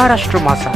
महाराष्ट्र मासा.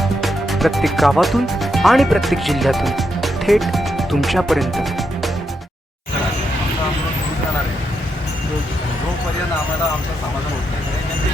प्रत्येक गावातून आणि प्रत्येक जिल्ह्यातून थेट तुमच्यापर्यंत. जोपर्यंत आम्हाला आमचं समाधान होत नाही म्हणजे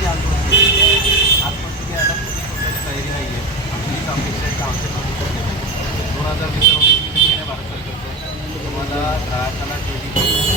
तयारी नाही आहे आमची अपेक्षा आहे का आमच्या दोन हजार वीस भारत सरकारचं तुम्हाला ग्राहकाला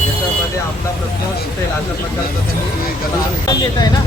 याच्यामध्ये आपला प्रश्न सुटेल अशा प्रकारचं त्यांनी देत आहे ना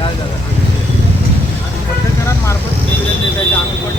आणि पत्रकारांमार्फत निवेदन देत आहे आम्ही पण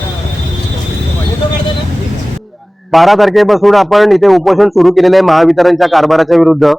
बारा तारखेपासून आपण इथे उपोषण सुरू केलेलं आहे महावितरणच्या कारभाराच्या विरुद्ध.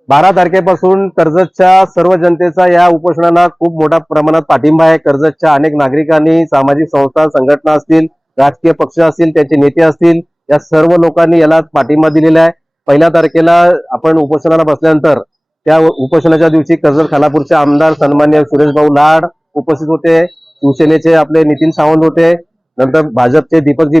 बारा तारखेपासून कर्जतच्या सर्व जनतेचा या उपोषणाला खूप मोठ्या प्रमाणात पाठिंबा आहे. कर्जतच्या अनेक नागरिकांनी सामाजिक संस्था संघटना असतील राजकीय पक्ष असतील त्यांचे नेते असतील या सर्व लोकांनी याला पाठिंबा दिलेला आहे. पहिल्या तारखेला आपण उपोषणाला बसल्यानंतर त्या उपोषणाच्या दिवशी कर्जत खालापूरचे आमदार सन्मान्य सुरेश भाऊ लाड उपस्थित होते. शिवसेनेचे आपले नितीन सावंत होते. नंतर भाजपचे दीपकजी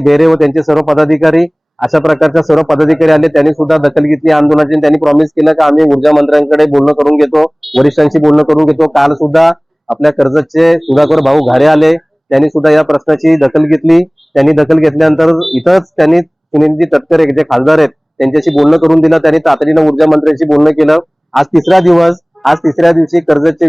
बेरे व त्यांचे सर्व पदाधिकारी अशा प्रकारच्या सर्व पदाधिकारी आले. त्यांनी सुद्धा दखल घेतली. आंदोलनाची त्यांनी प्रॉमिस केलं की आम्ही ऊर्जा मंत्र्यांकडे बोलणं करून घेतो वरिष्ठांशी बोलणं करून घेतो. काल सुद्धा आपल्या कर्जतचे सुधाकर भाऊ घारे आले. त्यांनी सुद्धा या प्रश्नाची दखल घेतली. त्यांनी दखल घेतल्यानंतर इथंच त्यांनी सुनीलजी तटकरे जे खासदार आहेत त्यांच्याशी बोलणं करून दिलं. त्यांनी तातडीनं ऊर्जा मंत्र्यांशी बोलणं केलं. आज तिसरा दिवस. आज तिसऱ्या दिवशी कर्जतचे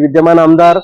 विद्यमान आमदार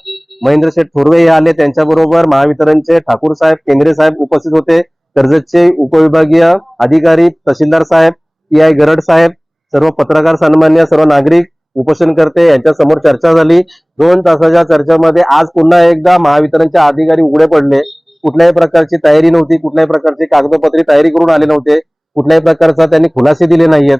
महेंद्र शेठ थोरवे हे आले. त्यांच्याबरोबर महावितरणचे ठाकूर साहेब केंद्रे साहेब उपस्थित होते. कर्जतचे उपविभागीय अधिकारी तहसीलदार साहेब पी आय गरड साहेब सर्व पत्रकार सन्मान्य सर्व नागरिक उपोषणकर्ते यांच्या समोर चर्चा झाली. दोन तासाच्या चर्चेमध्ये आज पुन्हा एकदा महावितरणचे अधिकारी उघडे पडले. कुठल्याही प्रकारची तयारी नव्हती. कुठल्याही प्रकारची कागदपत्री तयारी करून आले नव्हते. कुठल्याही प्रकारचा त्यांनी खुलासे दिले नाहीयेत.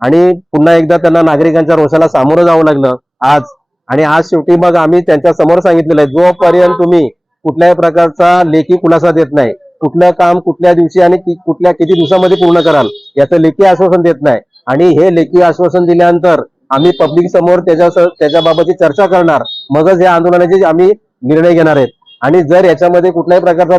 आणि पुन्हा एकदा त्यांना नागरिकांच्या रोषाला सामोरं जावं लागलं. आज आणि आज शेवटी मग आम्ही त्यांच्यासमोर सांगितलेलं आहे जोपर्यंत तुम्ही कुठल्याही प्रकारचा लेखी खुलासा देत नाही कुठलं काम कुठल्या दिवशी आणि कुठल्या किती दिवसामध्ये पूर्ण कराल याचं लेखी आश्वासन देत नाही. आणि हे लेखी आश्वासन दिल्यानंतर आम्ही पब्लिक समोर त्याच्या त्याच्याबाबतची चर्चा करणार. मगच या आंदोलनाचे आम्ही निर्णय घेणार आहेत. आणि जर याच्यामध्ये कुठल्याही प्रकारचा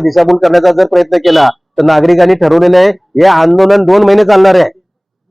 दिशाभूल करण्याचा जर प्रयत्न केला तर नागरिकांनी ठरवलेलं आहे हे आंदोलन दोन महिने चालणार आहे.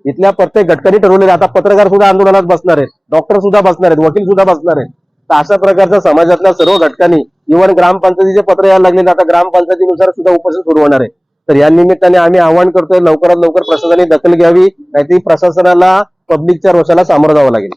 इथल्या प्रत्येक घटकांनी ठरवलेलं आता पत्रकार सुद्धा आंदोलनात बसणार आहेत. डॉक्टर सुद्धा बसणार आहेत. वकील सुद्धा बसणार आहेत. तर अशा प्रकारच्या समाजातल्या सर्व घटकांनी इव्हन ग्रामपंचायतीचे पत्र यायला लागले आता ग्रामपंचायतीनुसार सुद्धा उपोषण सुरू होणार आहे तर या निमित्ताने आम्ही आवाहन करतोय लवकरात लवकर प्रशासनाने दखल घ्यावी नाहीतरी प्रशासनाला पब्लिकच्या रोषाला सामोरं जावं लागेल.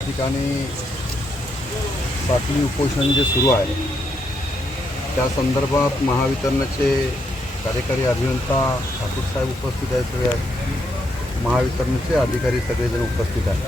ठिकाणी सातवी उपोषण जे सुरू आहे त्या संदर्भात महावितरणाचे कार्यकारी अभियंता ठाकूर साहेब उपस्थित आहेत सगळे. आहेत महावितरणाचे अधिकारी सगळेजण उपस्थित आहेत.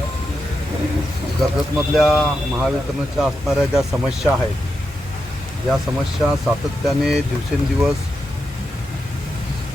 कर्जतमधल्या महावितरणाच्या असणाऱ्या ज्या समस्या आहेत या समस्या सातत्याने दिवसेंदिवस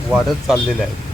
वाढत चाललेल्या आहेत.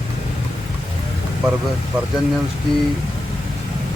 पर पर्जन्यवृष्टी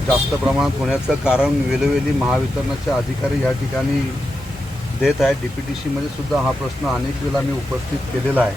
जास्त प्रमाणात होण्याचं कारण वेळोवेळी महावितरणाचे अधिकारी या ठिकाणी देत आहेत. डी पी टी सीमध्ये सुद्धा हा प्रश्न अनेक वेळा मी उपस्थित केलेला आहे.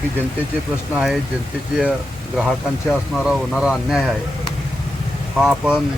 की जनतेचे प्रश्न आहेत जनतेचे ग्राहकांचे असणारा होणारा अन्याय आहे. हा आपण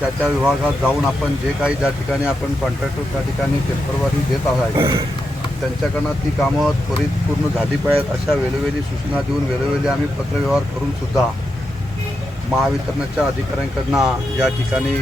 त्या त्या विभागात जाऊन आपण जे काही ज्या ठिकाणी आपण कॉन्ट्रॅक्टर त्या ठिकाणी पेपरवारी देत आहात त्यांच्याकडनं ती कामं त्वरित पूर्ण झाली पाहिजेत अशा वेळोवेळी सूचना देऊन वेळोवेळी आम्ही पत्रव्यवहार करूनसुद्धा महावितरणाच्या अधिकाऱ्यांकडनं या ठिकाणी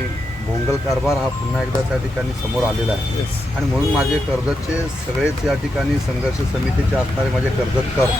भोंगल कारभार हा पुन्हा एकदा त्या ठिकाणी समोर आलेला आहे. आणि म्हणून माझे कर्जतचे सगळेच या ठिकाणी संघर्ष समितीचे असणारे माझे कर्जतकर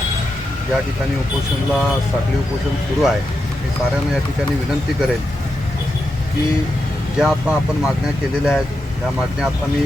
या ठिकाणी उपोषणला साखळी उपोषण सुरू आहे. मी साऱ्यांना या ठिकाणी विनंती करेन की ज्या आता आपण मागण्या केलेल्या आहेत त्या मागण्या आता मी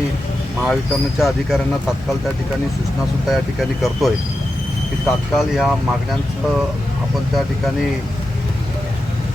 महावितरणाच्या अधिकाऱ्यांना तात्काळ त्या ठिकाणी सूचनासुद्धा या ठिकाणी करतो आहे की तात्काळ ह्या मागण्यांचं आपण त्या ठिकाणी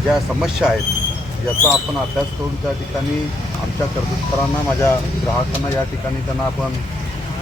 ज्या समस्या आहेत याचा आपण अभ्यास करून त्या ठिकाणी आमच्या कर्जदारांना माझ्या ग्राहकांना या ठिकाणी त्यांना आपण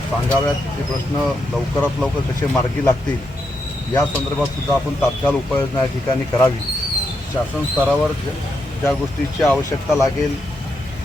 सांगाव्यात. ते प्रश्न लवकरात लवकर कसे मार्गी लागतील या संदर्भात सुद्धा आपण तात्काळ उपाययोजना या ठिकाणी करावी. शासन स्तरावर ज्या ज्या गोष्टीची आवश्यकता लागेल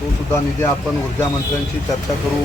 तो सुद्धा निधी आपण ऊर्जा मंत्र्यांशी चर्चा करू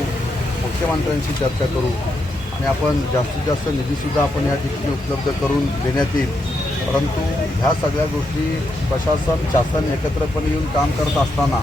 मुख्यमंत्र्यांशी चर्चा करू आणि आपण जास्तीत जास्त निधीसुद्धा आपण या ठिकाणी उपलब्ध करून देण्यात येईल. परंतु ह्या सगळ्या गोष्टी प्रशासन शासन एकत्रपणे येऊन काम करत असताना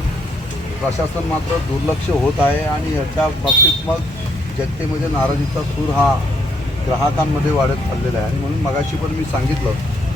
प्रशासन मात्र दुर्लक्ष होत आहे आणि याच्या बाबतीत मग जनतेमध्ये नाराजीचा सूर हा ग्राहकांमध्ये वाढत चाललेला आहे. आणि म्हणून मगाशी पण मी सांगितलं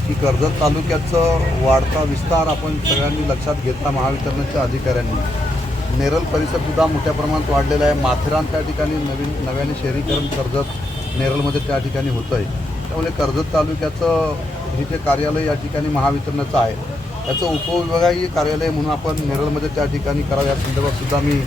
की कर्जत तालुक्याचं वाढता विस्तार आपण सगळ्यांनी लक्षात घेतला महावितरणाच्या अधिकाऱ्यांनी. नेरल परिसरसुद्धा मोठ्या प्रमाणात वाढलेला आहे. माथेरान त्या ठिकाणी नवीन नव्याने शहरीकरण कर्जत नेरलमध्ये त्या ठिकाणी होतं आहे त्यामुळे कर्जत तालुक्याचं हे जे कार्यालय या ठिकाणी महावितरणाचं आहे. त्याचं उपविभागीय कार्यालय म्हणून आपण नेरळमध्ये त्या ठिकाणी करावं. या संदर्भात सुद्धा मी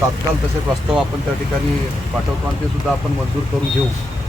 तात्काळ तसे प्रस्ताव आपण त्या ठिकाणी पाठवतो आणि ते सुद्धा आपण मंजूर करून घेऊ.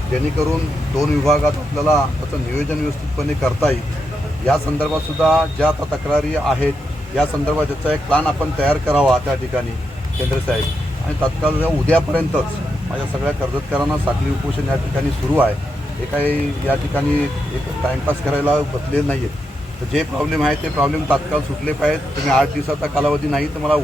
जेणेकरून दोन विभागात आपल्याला त्याचं नियोजन व्यवस्थितपणे करता येईल. या संदर्भात सुद्धा ज्या आता तक्रारी आहेत या संदर्भात ज्याचा एक प्लॅन आपण तयार करावा त्या ठिकाणी केंद्र साहेब. आणि तात्काळ उद्यापर्यंतच माझ्या सगळ्या कर्जतकरांना साखळी उपोषण या ठिकाणी सुरू आहे. हे काही या ठिकाणी एक टाईमपास करायला बसले नाही आहेत तर जे प्रॉब्लेम आहे ते प्रॉब्लेम तात्काळ सुटले पाहिजेत. तुम्ही आठ दिवसाचा कालावधी नाही तर मला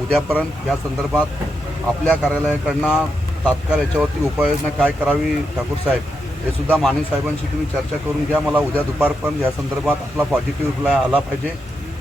उद्यापर्यंत या संदर्भात आपल्या कार्यालयाकडनं तात्काळ याच्यावरती उपाययोजना काय करावी ठाकूर साहेब हे सुद्धा माने साहेबांशी तुम्ही चर्चा करून घ्या. मला उद्या दुपारपर्यंत या संदर्भात आपला पॉझिटिव्ह रिप्लाय आला पाहिजे.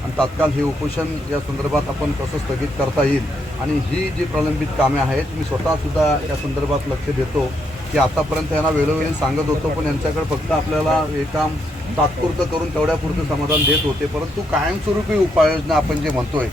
आणि तात्काळ हे उपोषण या संदर्भात आपण कसं स्थगित करता येईल? आणि ही जी प्रलंबित कामे आहेत मी स्वतःसुद्धा या संदर्भात लक्ष देतो. की आतापर्यंत यांना वेळोवेळी सांगत होतो पण यांच्याकडे फक्त आपल्याला हे काम तात्पुरतं करून तेवढ्यापुरतं समाधान देत होते. परंतु कायमस्वरूपी उपाययोजना आपण जे म्हणतोय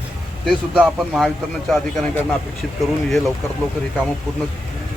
ते सुद्धा आपण महावितरणाच्या अधिकाऱ्यांकडनं अपेक्षित करून हे लवकरात लवकर ही कामं पूर्ण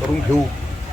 करून घेऊ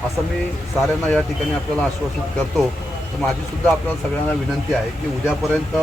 असं मी साऱ्यांना या ठिकाणी आपल्याला आश्वासित करतो. तर माझीसुद्धा आपल्याला सगळ्यांना विनंती आहे की उद्यापर्यंत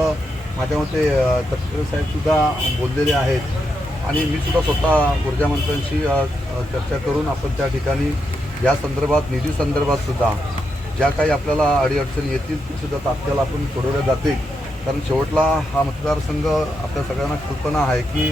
माझ्या मते अ, तटकरे साहेबसुद्धा बोललेले आहेत. आणि मी सुद्धा स्वतः ऊर्जामंत्र्यांशी चर्चा करून आपण त्या ठिकाणी या संदर्भात निधी संदर्भात सुद्धा ज्या काही आपल्याला अडीअडचणी येतील ती सुद्धा तात्काळ आपण सोडवल्या जातील. कारण शेवटला हा मतदारसंघ आपल्या सगळ्यांना कल्पना आहे की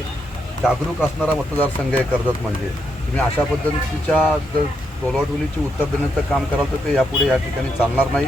जागरूक असणारा मतदारसंघ आहे कर्जत म्हणजे. तुम्ही अशा पद्धतीच्या जर टोलाटोलीची उत्तर देण्याचं काम कराल तर ते यापुढे या ठिकाणी चालणार नाही.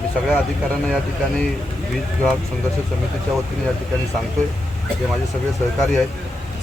मी सगळ्या अधिकाऱ्यांना या ठिकाणी वीज विभाग संघर्ष समितीच्या वतीने या ठिकाणी सांगतोय. जे माझे सगळे सहकारी आहेत.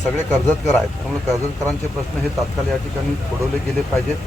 सगळे कर्जतकर आहेत. त्यामुळे कर्जतकरांचे प्रश्न हे तात्काळ या ठिकाणी सोडवले गेले पाहिजेत.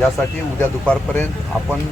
यासाठी उद्या दुपारपर्यंत आपण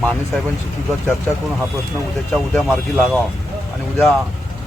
माने साहेबांशी सुद्धा चर्चा करून हा प्रश्न उद्याच्या उद्या मार्गी लागावा. आणि उद्या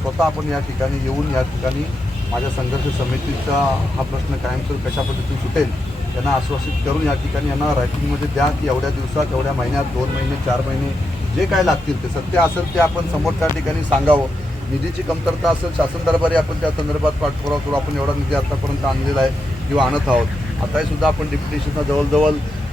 स्वतः आपण या ठिकाणी येऊन या ठिकाणी माझ्या संघर्ष समितीचा हा प्रश्न कायमस्वरूप कशा पद्धतीने सुटेल त्यांना आश्वासित करून या ठिकाणी यांना रायटिंगमध्ये द्या की एवढ्या दिवसात एवढ्या महिन्यात दोन महिने चार महिने जे काय लागतील ते सत्य असेल ते आपण समोर त्या ठिकाणी सांगावं. निधीची कमतरता असेल शासन दरबारी आपण त्या संदर्भात पाठपुरावा करू आपण एवढा निधी आतापर्यंत आणलेला आहे किंवा आणत आहोत. आताही सुद्धा आपण डिप्युटेशनला जवळजवळ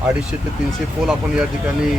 अडीचशे ते तीनशे पोल आपण या ठिकाणी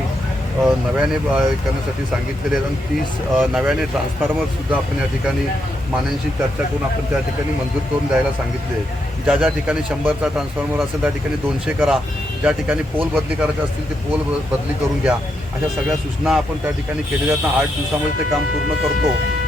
नव्याने करण्यासाठी सांगितलेले आहेत. आणि तीस नव्याने ट्रान्सफॉर्मरसुद्धा आपण या ठिकाणी मान्यांशी चर्चा करून आपण त्या ठिकाणी मंजूर करून द्यायला सांगितले ज्या ज्या ठिकाणी शंभरचा ट्रान्सफॉर्मर असेल त्या ठिकाणी दोनशे करा. ज्या ठिकाणी पोल बदली करायचे असतील ते पोल ब- बदली करून घ्या. अशा सगळ्या सूचना आपण त्या ठिकाणी केलेल्या आहेत. ना आठ दिवसामध्ये ते काम पूर्ण करतो.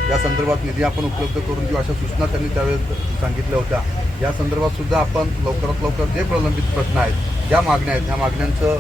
या संदर्भात निधी आपण उपलब्ध करून देऊ अशा सूचना त्यांनी त्यावेळेस सांगितल्या होत्या. या संदर्भात सुद्धा आपण लवकरात लवकर जे प्रलंबित प्रश्न आहेत ज्या मागण्या आहेत ह्या मागण्यांचं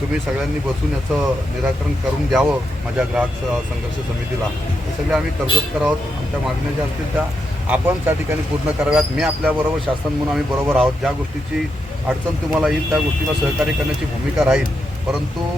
तुम्ही सगळ्यांनी बसून याचं निराकरण करून द्यावं माझ्या ग्राहक संघर्ष समितीला. हे सगळे आम्ही कर्जत आहोत आमच्या मागण्या ज्या असतील त्या आपण त्या ठिकाणी पूर्ण कराव्यात. मी आपल्याबरोबर शासन म्हणून आम्ही बरोबर आहोत. ज्या गोष्टीची अडचण तुम्हाला येईल त्या गोष्टीला सहकार्य करण्याची भूमिका राहील. परंतु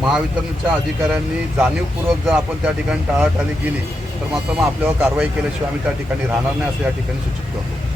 महावितरणच्या अधिकाऱ्यांनी जाणीवपूर्वक जर आपण त्या ठिकाणी टाळाटाळी केली तर मात्र मग आपल्यावर कारवाई केल्याशिवाय आम्ही त्या ठिकाणी राहणार नाही असं या ठिकाणी सूचित करतो.